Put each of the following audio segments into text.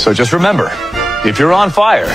So just remember, if you're on fire,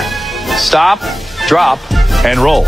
stop, drop, and roll.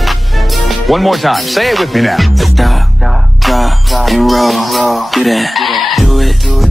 One more time. Say it with me now. Stop, drop, and roll. Do that. Do it